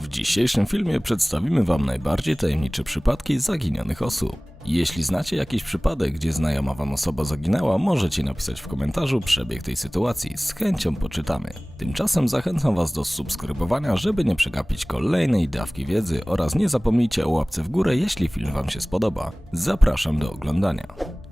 W dzisiejszym filmie przedstawimy Wam najbardziej tajemnicze przypadki zaginionych osób. Jeśli znacie jakiś przypadek, gdzie znajoma Wam osoba zaginęła, możecie napisać w komentarzu przebieg tej sytuacji. Z chęcią poczytamy. Tymczasem zachęcam Was do subskrybowania, żeby nie przegapić kolejnej dawki wiedzy oraz nie zapomnijcie o łapce w górę, jeśli film Wam się spodoba. Zapraszam do oglądania.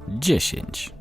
10.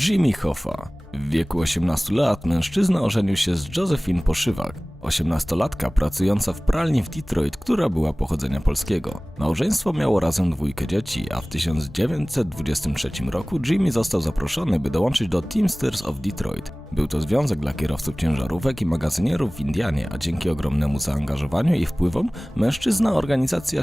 Jimmy Hoffa. W wieku 18 lat mężczyzna ożenił się z Josephine Poszywak, 18-latka pracująca w pralni w Detroit, która była pochodzenia polskiego. Małżeństwo miało razem dwójkę dzieci, a w 1923 roku Jimmy został zaproszony, by dołączyć do Teamsters of Detroit. Był to związek dla kierowców ciężarówek i magazynierów w Indianie, a dzięki ogromnemu zaangażowaniu i wpływom mężczyzna organizacja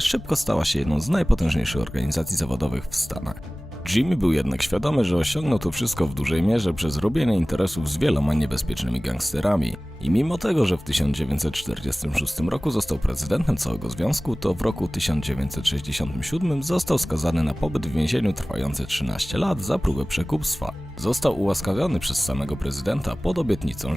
szybko stała się jedną z najpotężniejszych organizacji zawodowych w Stanach. Jimmy był jednak świadomy, że osiągnął to wszystko w dużej mierze przez robienie interesów z wieloma niebezpiecznymi gangsterami. I mimo tego, że w 1946 roku został prezydentem całego związku, to w roku 1967 został skazany na pobyt w więzieniu trwający 13 lat za próbę przekupstwa. Został ułaskawiony przez samego prezydenta pod obietnicą,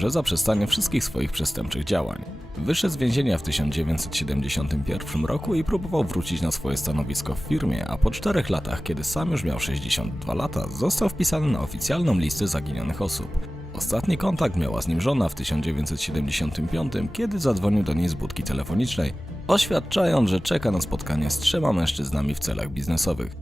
że zaprzestanie wszystkich swoich przestępczych działań. Wyszedł z więzienia w 1971 roku i próbował wrócić na swoje stanowisko w firmie, a po czterech latach, kiedy sam już miał 62 lata, został wpisany na oficjalną listę zaginionych osób. Ostatni kontakt miała z nim żona w 1975, kiedy zadzwonił do niej z budki telefonicznej, oświadczając, że czeka na spotkanie z trzema mężczyznami w celach biznesowych.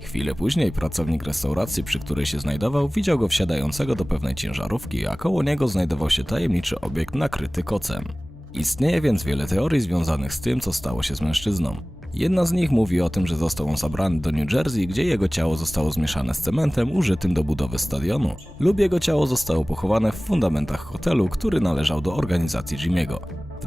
Chwilę później pracownik restauracji, przy której się znajdował, widział go wsiadającego do pewnej ciężarówki, a koło niego znajdował się tajemniczy obiekt nakryty kocem. Istnieje więc wiele teorii związanych z tym, co stało się z mężczyzną. Jedna z nich mówi o tym, że został on zabrany do New Jersey, gdzie jego ciało zostało zmieszane z cementem użytym do budowy stadionu, lub jego ciało zostało pochowane w fundamentach hotelu, który należał do organizacji Jimmy'ego. W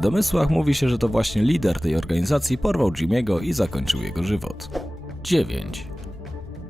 domysłach mówi się, że to właśnie lider tej organizacji porwał Jimmy'ego i zakończył jego żywot. 9.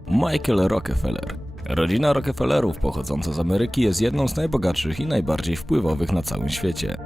Michael Rockefeller. Rodzina Rockefellerów pochodząca z Ameryki jest jedną z najbogatszych i najbardziej wpływowych na całym świecie.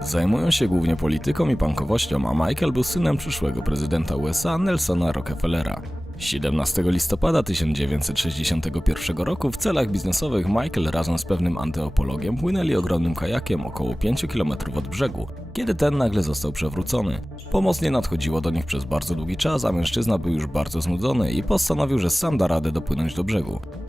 Zajmują się głównie polityką i bankowością, a Michael był synem przyszłego prezydenta USA Nelsona Rockefellera. 17 listopada 1961 roku w celach biznesowych Michael razem z pewnym antyopologiem płynęli ogromnym kajakiem około 5 km od brzegu, kiedy ten nagle został przewrócony. Pomoc nie nadchodziła do nich przez bardzo długi czas, a mężczyzna był już bardzo znudzony i postanowił, że sam da radę dopłynąć do brzegu.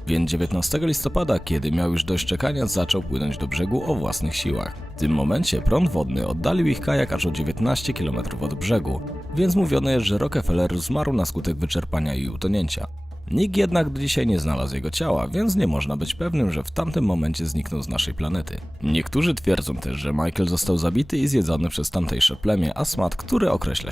Więc 19 listopada, kiedy miał już dość czekania, zaczął płynąć do brzegu o własnych siłach. W tym momencie prąd wodny oddalił ich kajak aż o 19 km od brzegu, więc mówione jest, że Rockefeller zmarł na skutek wyczerpania i utonięcia. Nikt jednak do dzisiaj nie znalazł jego ciała, więc nie można być pewnym, że w tamtym momencie zniknął z naszej planety. Niektórzy twierdzą też, że Michael został zabity i zjedzony przez tamtejsze plemię Asmat, które określa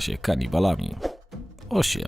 się kanibalami. 8.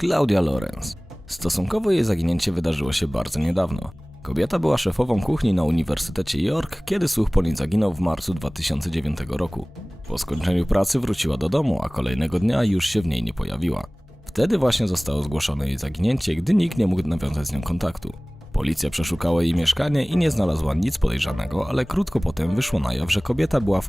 Claudia Lorenz. Stosunkowo jej zaginięcie wydarzyło się bardzo niedawno. Kobieta była szefową kuchni na Uniwersytecie York, kiedy słuch po zaginął w marcu 2009 roku. Po skończeniu pracy wróciła do domu, a kolejnego dnia już się w niej nie pojawiła. Wtedy właśnie zostało zgłoszone jej zaginięcie, gdy nikt nie mógł nawiązać z nią kontaktu. Policja przeszukała jej mieszkanie i nie znalazła nic podejrzanego, ale krótko potem wyszło na jaw, że kobieta była w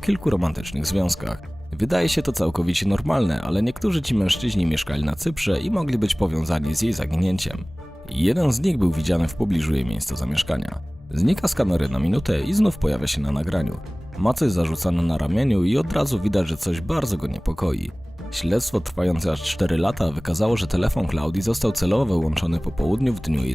kilku romantycznych związkach. Wydaje się to całkowicie normalne, ale niektórzy ci mężczyźni mieszkali na Cyprze i mogli być powiązani z jej zaginięciem. Jeden z nich był widziany w pobliżu jej miejsca zamieszkania. Znika z kamery na minutę i znów pojawia się na nagraniu. Ma coś zarzucone na ramieniu i od razu widać, że coś bardzo go niepokoi. Śledztwo trwające aż 4 lata wykazało, że telefon Klaudii został celowo wyłączony po południu w dniu jej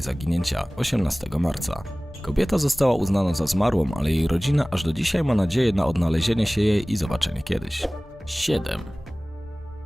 zaginięcia, 18 marca. Kobieta została uznana za zmarłą, ale jej rodzina aż do dzisiaj ma nadzieję na odnalezienie się jej i zobaczenie kiedyś. 7.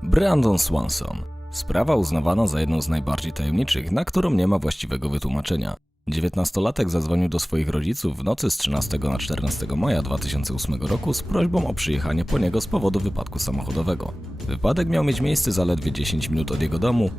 Brandon Swanson. Sprawa uznawana za jedną z najbardziej tajemniczych, na którą nie ma właściwego wytłumaczenia. 19-latek zadzwonił do swoich rodziców w nocy z 13 na 14 maja 2008 roku z prośbą o przyjechanie po niego z powodu wypadku samochodowego. Wypadek miał mieć miejsce zaledwie 10 minut od jego domu,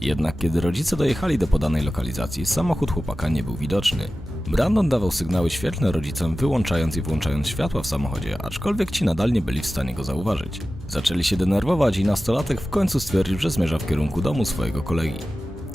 jednak kiedy rodzice dojechali do podanej lokalizacji, samochód chłopaka nie był widoczny. Brandon dawał sygnały świetlne rodzicom, wyłączając i włączając światła w samochodzie, aczkolwiek ci nadal nie byli w stanie go zauważyć. Zaczęli się denerwować i nastolatek w końcu stwierdził, że zmierza w kierunku domu swojego kolegi.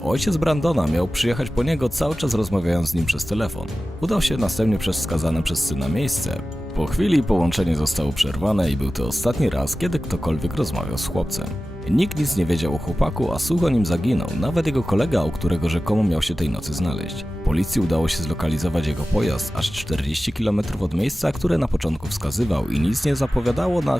Ojciec Brandona miał przyjechać po niego cały czas rozmawiając z nim przez telefon. Udał się następnie przez wskazane przez syna miejsce. Po chwili połączenie zostało przerwane i był to ostatni raz, kiedy ktokolwiek rozmawiał z chłopcem. Nikt nic nie wiedział o chłopaku, a słuch o nim zaginął, nawet jego kolega, u którego rzekomo miał się tej nocy znaleźć. Policji udało się zlokalizować jego pojazd aż 40 km od miejsca, które na początku wskazywał i nic nie zapowiadało na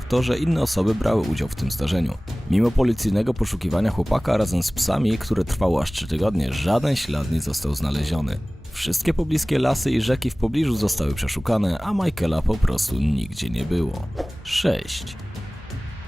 to, że inne osoby brały udział w tym zdarzeniu. Mimo policyjnego poszukiwania chłopaka razem z psami, które trwało aż 3 tygodnie, żaden ślad nie został znaleziony. Wszystkie pobliskie lasy i rzeki w pobliżu zostały przeszukane, a Michaela po prostu nigdzie nie było. 6.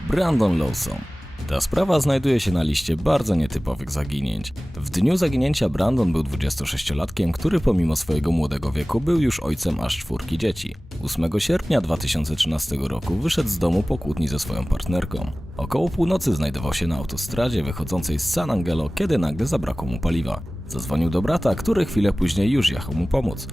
Brandon Lawson. Ta sprawa znajduje się na liście bardzo nietypowych zaginięć. W dniu zaginięcia Brandon był 26-latkiem, który pomimo swojego młodego wieku był już ojcem aż czwórki dzieci. 8 sierpnia 2013 roku wyszedł z domu po kłótni ze swoją partnerką. Około północy znajdował się na autostradzie wychodzącej z San Angelo, kiedy nagle zabrakło mu paliwa. Zadzwonił do brata, który chwilę później już jechał mu pomóc.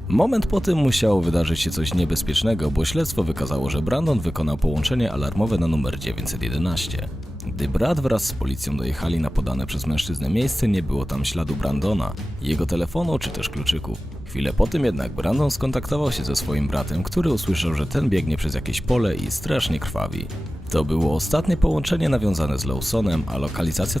Moment po tym musiało wydarzyć się coś niebezpiecznego, bo śledztwo wykazało, że Brandon wykonał połączenie alarmowe na numer 911. Gdy brat wraz z policją dojechali na podane przez mężczyznę miejsce, nie było tam śladu Brandona, jego telefonu czy też kluczyków. Chwilę po tym jednak Brandon skontaktował się ze swoim bratem, który usłyszał, że ten biegnie przez jakieś pole i strasznie krwawi. To było ostatnie połączenie nawiązane z Lawsonem, a lokalizacja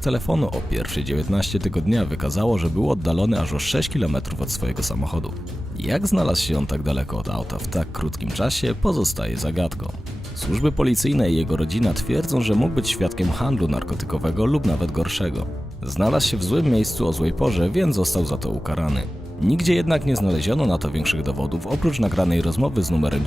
telefonu o 1.19 tego dnia wykazało, że był oddalony aż o 6 km od swojego samochodu. Jak znalazł się on tak daleko od auta w tak krótkim czasie, pozostaje zagadką. Służby policyjne i jego rodzina twierdzą, że mógł być świadkiem handlu narkotykowego lub nawet gorszego. Znalazł się w złym miejscu o złej porze, więc został za to ukarany. Nigdzie jednak nie znaleziono na to większych dowodów oprócz nagranej rozmowy z numerem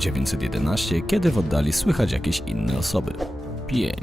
911, kiedy w oddali słychać jakieś inne osoby. 5.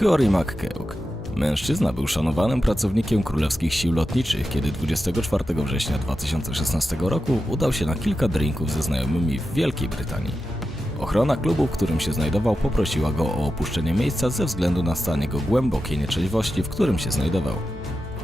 Cory McKeoch. Mężczyzna był szanowanym pracownikiem Królewskich Sił Lotniczych, kiedy 24 września 2016 roku udał się na kilka drinków ze znajomymi w Wielkiej Brytanii. Ochrona klubu, w którym się znajdował, poprosiła go o opuszczenie miejsca ze względu na stan jego głębokiej nieczeźwości, w którym się znajdował.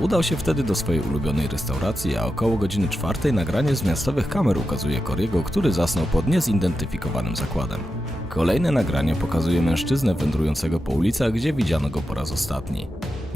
Udał się wtedy do swojej ulubionej restauracji, a około godziny czwartej nagranie z miastowych kamer ukazuje Cory'ego, który zasnął pod niezidentyfikowanym zakładem. Kolejne nagranie pokazuje mężczyznę wędrującego po ulicach, gdzie widziano go po raz ostatni.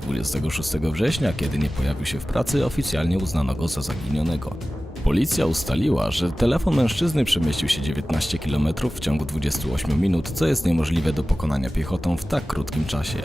26 września, kiedy nie pojawił się w pracy, oficjalnie uznano go za zaginionego. Policja ustaliła, że telefon mężczyzny przemieścił się 19 km w ciągu 28 minut, co jest niemożliwe do pokonania piechotą w tak krótkim czasie.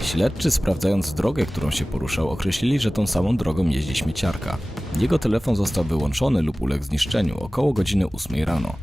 Śledczy sprawdzając drogę, którą się poruszał, określili, że tą samą drogą jeździ śmieciarka. Jego telefon został wyłączony lub uległ zniszczeniu około godziny 8 rano.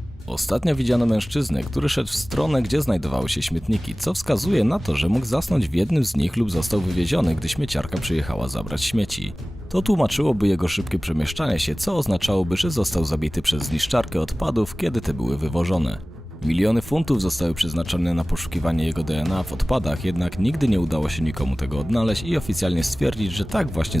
Ostatnio widziano mężczyznę, który szedł w stronę, gdzie znajdowały się śmietniki, co wskazuje na to, że mógł zasnąć w jednym z nich lub został wywieziony, gdy śmieciarka przyjechała zabrać śmieci. To tłumaczyłoby jego szybkie przemieszczanie się, co oznaczałoby, że został zabity przez zniszczarkę odpadów, kiedy te były wywożone. Miliony funtów zostały przeznaczone na poszukiwanie jego DNA w odpadach, jednak nigdy nie udało się nikomu tego odnaleźć i oficjalnie stwierdzić, że tak właśnie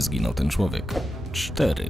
zginął ten człowiek. 4.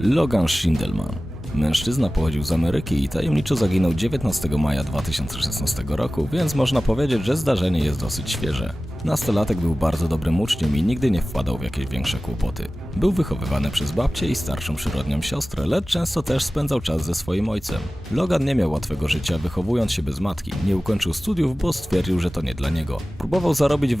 Logan Schindelman. Mężczyzna pochodził z Ameryki i tajemniczo zaginął 19 maja 2016 roku, więc można powiedzieć, że zdarzenie jest dosyć świeże. Nastolatek był bardzo dobrym uczniem i nigdy nie wpadał w jakieś większe kłopoty. Był wychowywany przez babcię i starszą przyrodnią siostrę, lecz często też spędzał czas ze swoim ojcem. Logan nie miał łatwego życia, wychowując się bez matki. Nie ukończył studiów, bo stwierdził, że to nie dla niego. Próbował zarobić w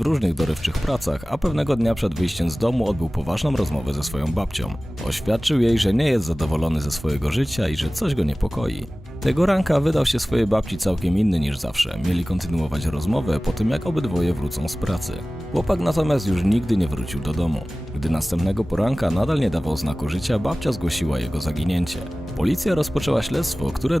różnych dorywczych pracach, a pewnego dnia przed wyjściem z domu odbył poważną rozmowę ze swoją babcią. Oświadczył jej, że nie jest zadowolony ze swojego życia i że coś go niepokoi. Tego ranka wydał się swojej babci całkiem inny niż zawsze. Mieli kontynuować rozmowę po tym, jak obydwoje wrócą z pracy. Chłopak natomiast już nigdy nie wrócił do domu. Gdy następnego poranka nadal nie dawał znaku życia, babcia zgłosiła jego zaginięcie. Policja rozpoczęła śledztwo, które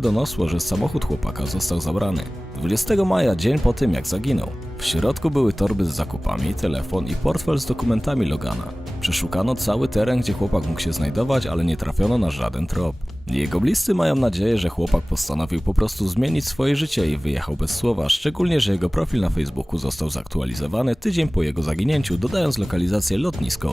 donosło, że samochód chłopaka został zabrany. 20 maja, dzień po tym jak zaginął. W środku były torby z zakupami, telefon i portfel z dokumentami Logana. Przeszukano cały teren, gdzie chłopak mógł się znajdować, ale nie trafiono na żaden trop. Jego bliscy mają nadzieję, że chłopak postanowił po prostu zmienić swoje życie i wyjechał bez słowa, szczególnie, że jego profil na Facebooku został zaktualizowany tydzień po jego zaginięciu, dodając lokalizację lotnisko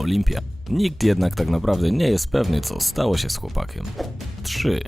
Olimpia. Nikt jednak tak naprawdę nie jest pewny, co stało się z chłopakiem. 3.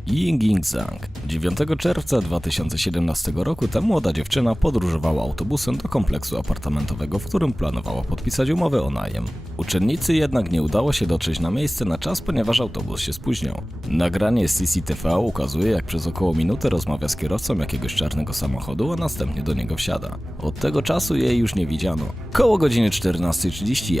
Ying Zhang. 9 czerwca 2017 roku ta młoda dziewczyna podróżowała autobusem do kompleksu apartamentowego, w którym planowała podpisać umowę o najem. Uczennicy jednak nie udało się dotrzeć na miejsce na czas, ponieważ autobus się spóźniał. Nagranie CCTV ukazuje, jak przez około minutę rozmawia z kierowcą jakiegoś czarnego samochodu, a następnie do niego wsiada. Od tego czasu jej już nie widziano. Koło godziny 14.30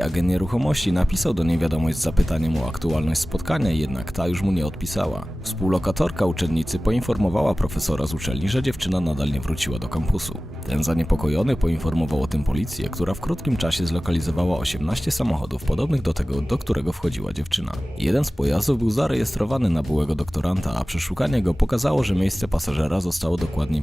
agent nieruchomości napisał do niej wiadomość z zapytaniem o aktualność spotkania, jednak ta już mu nie odpisała. Współlokator Edukatorka uczennicy poinformowała profesora z uczelni, że dziewczyna nadal nie wróciła do kampusu. Ten zaniepokojony poinformował o tym policję, która w krótkim czasie zlokalizowała 18 samochodów podobnych do tego, do którego wchodziła dziewczyna. Jeden z pojazdów był zarejestrowany na byłego doktoranta, a przeszukanie go pokazało, że miejsce pasażera zostało dokładniej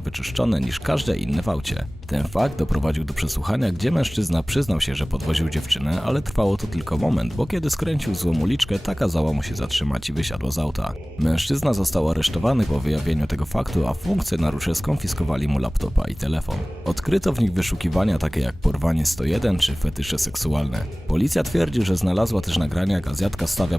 wyczyszczone niż każde inne w aucie. Ten fakt doprowadził do przesłuchania, gdzie mężczyzna przyznał się, że podwoził dziewczynę, ale trwało to tylko moment, bo kiedy skręcił złą uliczkę, ta kazała mu się zatrzymać i wysiadła z auta. Mężczyzna został aresztowany po wyjawieniu tego faktu, a funkcjonariusze skonfiskowali mu laptopa i telefon. Odkryto w nich wyszukiwania takie jak porwanie 101 czy fetysze seksualne. Policja twierdzi, że znalazła też nagrania, jak Azjatka stawia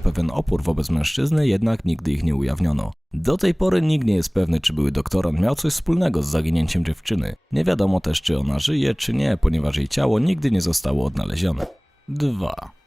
pewien opór wobec mężczyzny, jednak nigdy ich nie ujawniono. Do tej pory nikt nie jest pewny, czy były doktorant miał coś wspólnego z zaginięciem dziewczyny. Nie wiadomo też, czy ona żyje, czy nie, ponieważ jej ciało nigdy nie zostało odnalezione. 2.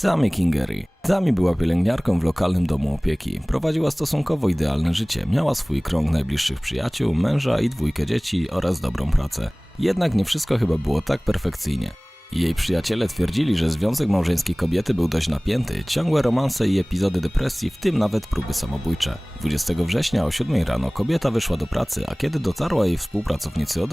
Tammy Kingery. Tammy była pielęgniarką w lokalnym domu opieki. Prowadziła stosunkowo idealne życie. Miała swój krąg najbliższych przyjaciół, męża i dwójkę dzieci oraz dobrą pracę. Jednak nie wszystko chyba było tak perfekcyjnie. Jej przyjaciele twierdzili, że związek małżeński kobiety był dość napięty, ciągłe romanse i epizody depresji, w tym nawet próby samobójcze. 20 września o 7 rano kobieta wyszła do pracy, a kiedy dotarła jej współpracownicy od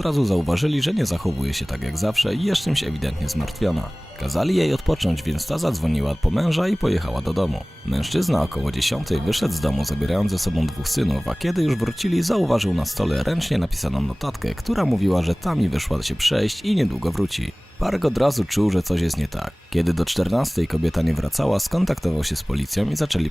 razu zauważyli, że nie zachowuje się tak jak zawsze i jest czymś ewidentnie zmartwiona. Kazali jej odpocząć, więc ta zadzwoniła po męża i pojechała do domu. Mężczyzna około 10 wyszedł z domu zabierając ze sobą dwóch synów, a kiedy już wrócili zauważył na stole ręcznie napisaną notatkę, która mówiła, że Tami wyszła się przejść i niedługo wróci. Park od razu czuł, że coś jest nie tak. Kiedy do 14 kobieta nie wracała, skontaktował się z policją i zaczęli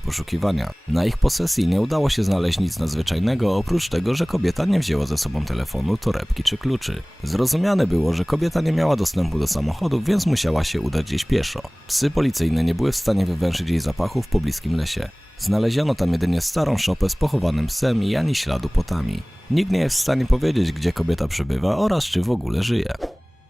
poszukiwania. Na ich posesji nie udało się znaleźć nic nadzwyczajnego, oprócz tego, że kobieta nie wzięła ze sobą telefonu, torebki czy kluczy. Zrozumiane było, że kobieta nie miała dostępu do samochodu, więc musiała się udać gdzieś pieszo. Psy policyjne nie były w stanie wywęszyć jej zapachu w pobliskim lesie. Znaleziono tam jedynie starą szopę z pochowanym psem i ani śladu potami. Nikt nie jest w stanie powiedzieć, gdzie kobieta przebywa oraz czy w ogóle żyje.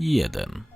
1.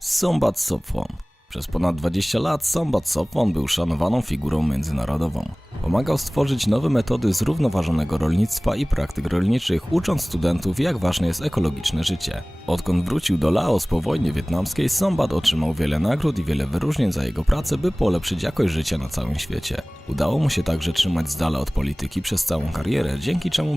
Sombat Sopwon. Przez ponad 20 lat Sombat Sopwon był szanowaną figurą międzynarodową. Pomagał stworzyć nowe metody zrównoważonego rolnictwa i praktyk rolniczych, ucząc studentów jak ważne jest ekologiczne życie. Odkąd wrócił do Laos po wojnie wietnamskiej, Sombat otrzymał wiele nagród i wiele wyróżnień za jego pracę, by polepszyć jakość życia na całym świecie. Udało mu się także trzymać z dala od polityki przez całą karierę, dzięki czemu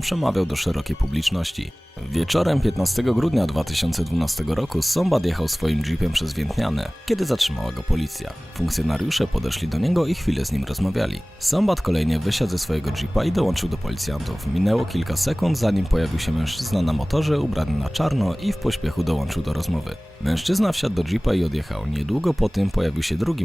przemawiał do szerokiej publiczności. Wieczorem 15 grudnia 2012 roku Sombat jechał swoim jeepem przez Wientnianę, kiedy zatrzymała go policja. Funkcjonariusze podeszli do niego i chwilę z nim rozmawiali. Sombat kolejnie wysiadł ze swojego jeepa i dołączył do policjantów. Minęło kilka sekund, zanim pojawił się mężczyzna na motorze ubrany na czarno i w pośpiechu dołączył do rozmowy. Mężczyzna wsiadł do jeepa i odjechał. Niedługo po tym pojawił się drugi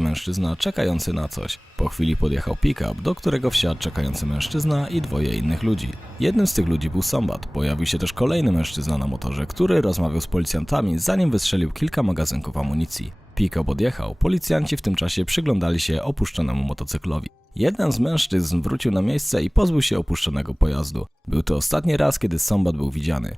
mężczyzna czekający na coś. Po chwili podjechał pick-up, do którego wsiadł czekający mężczyzna i dwoje innych ludzi. Jednym z tych ludzi był Sombat. Pojawił się też kolejny mężczyzna na motorze, który rozmawiał z policjantami, zanim wystrzelił kilka magazynków amunicji. Pick-up odjechał, policjanci w tym czasie przyglądali się opuszczonemu motocyklowi. Jeden z mężczyzn wrócił na miejsce i pozbył się opuszczonego pojazdu. Był to ostatni raz, kiedy Sombat był widziany.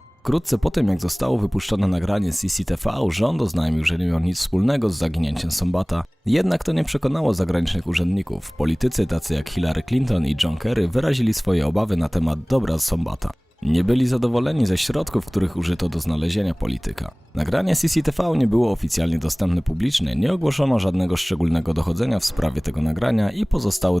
Wkrótce po tym, jak zostało wypuszczone nagranie z CCTV, rząd oznajmił, że nie miał nic wspólnego z zaginięciem Sombata. Jednak to nie przekonało zagranicznych urzędników. Politycy tacy jak Hillary Clinton i John Kerry wyrazili swoje obawy na temat dobra Sombata. Nie byli zadowoleni ze środków, których użyto do znalezienia polityka. Nagranie CCTV nie było oficjalnie dostępne publicznie, nie ogłoszono żadnego szczególnego dochodzenia w sprawie tego nagrania i pozostały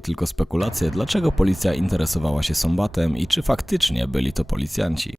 tylko spekulacje, dlaczego policja interesowała się Sombatem i czy faktycznie byli to policjanci.